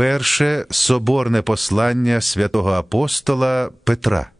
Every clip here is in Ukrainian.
Перше соборне послання святого апостола Петра.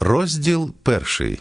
Розділ перший.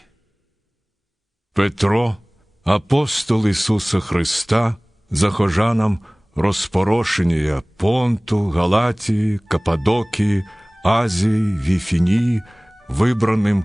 Петро, апостол Ісуса Христа, захожанам розпорошення Понту, Галатії, Кападокії, Азії, Віфінії, вибраним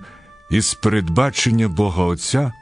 із передбачення Бога Отця,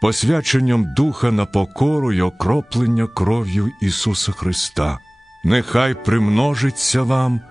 посвяченням Духа на покору й окроплення кров'ю Ісуса Христа. Нехай примножиться вам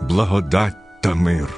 благодать та мир.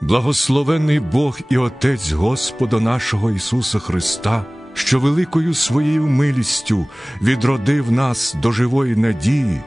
Благословений Бог і Отець Господа нашого Ісуса Христа, що великою своєю милістю відродив нас до живої надії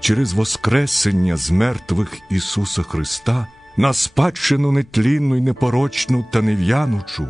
через Воскресення з мертвих Ісуса Христа, на спадщину нетлінну й непорочну та нев'янучу,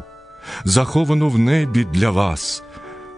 заховану в небі для вас,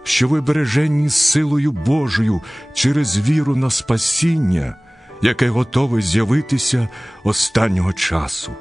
що ви бережені силою Божою через віру на спасіння, яке готове з'явитися останнього часу.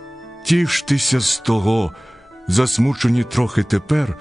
Тіштеся з того, засмучені трохи тепер,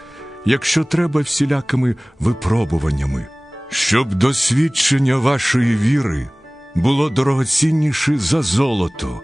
якщо треба всілякими випробуваннями, щоб досвідчення вашої віри було дорогоцінніше за золото,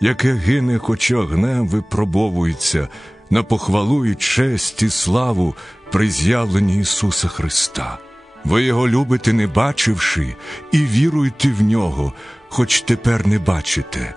яке гине, хоч огнем випробовується на похвалу і честь і славу при з'явленні Ісуса Христа. Ви його любите, не бачивши, і віруєте в нього, хоч тепер не бачите,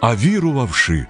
а вірувавши,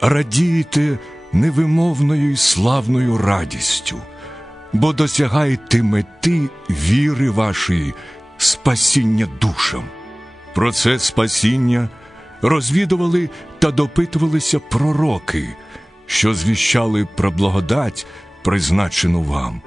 радієте невимовною і славною радістю, бо досягаєте мети віри вашої, спасіння душам. Про це спасіння розвідували та допитувалися пророки, що звіщали про благодать, призначену вам.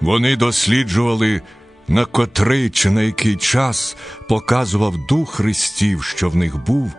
Вони досліджували, на котрий чи на який час показував Дух Христів, що в них був,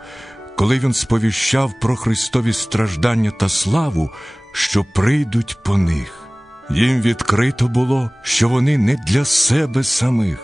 коли він сповіщав про Христові страждання та славу, що прийдуть по них. Їм відкрито було, що вони не для себе самих,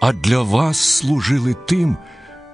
а для вас служили тим,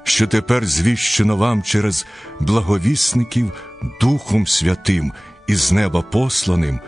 що тепер звіщено вам через благовісників Духом Святим із неба посланим,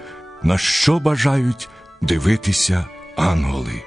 на що бажають дивитися ангели.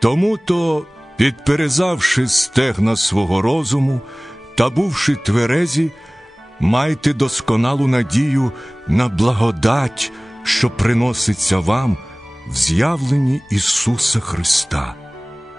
Тому то, підперезавши стегна свого розуму та бувши тверезі, майте досконалу надію на благодать, що приноситься вам в з'явленні Ісуса Христа.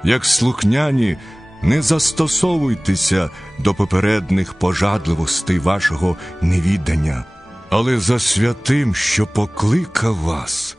Як слухняні, не застосовуйтеся до попередних пожадливостей вашого невідання, але за святим, що покликав вас,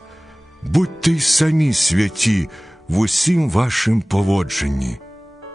будьте й самі святі в усім вашим поводженні,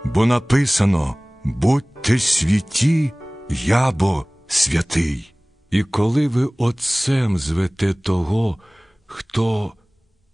бо написано будьте святі, я бо святий. І коли ви Отцем звете того, хто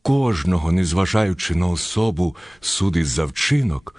кожного, незважаючи на особу, судить за вчинок,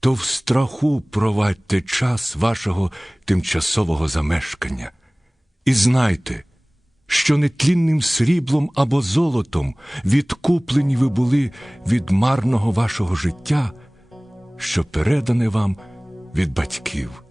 то в страху провадьте час вашого тимчасового замешкання. І знайте, що нетлінним сріблом або золотом відкуплені ви були від марного вашого життя, що передане вам від батьків,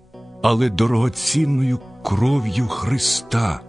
але дорогоцінною кров'ю Христа,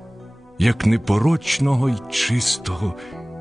як непорочного й чистого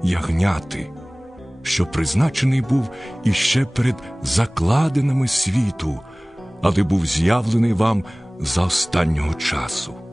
ягняти, що призначений був іще перед закладинами світу, але був з'явлений вам за останнього часу.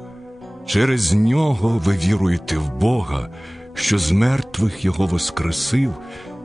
Через нього ви віруєте в Бога, що з мертвих Його воскресив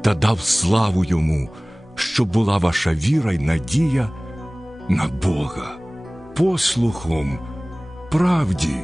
та дав славу йому, щоб була ваша віра й надія на Бога. Послухом, правді,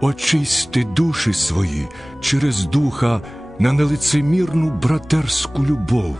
очисти душі свої через духа на нелицемірну братерську любов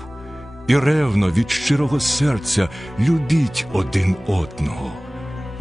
і ревно від щирого серця любіть один одного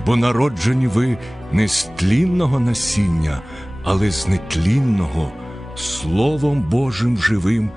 бо народжені ви не з тлінного насіння, але з нетлінного, Словом Божим живим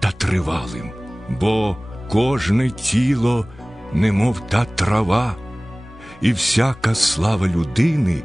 та тривалим, бо кожне тіло, немов та трава, і всяка слава людини,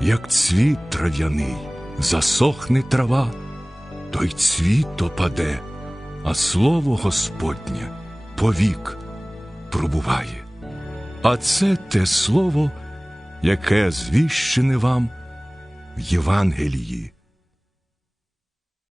як цвіт трав'яний, засохне трава, то й цвіт опаде, а слово Господнє повік пробуває. А це те слово, яке звіщене вам в Євангелії.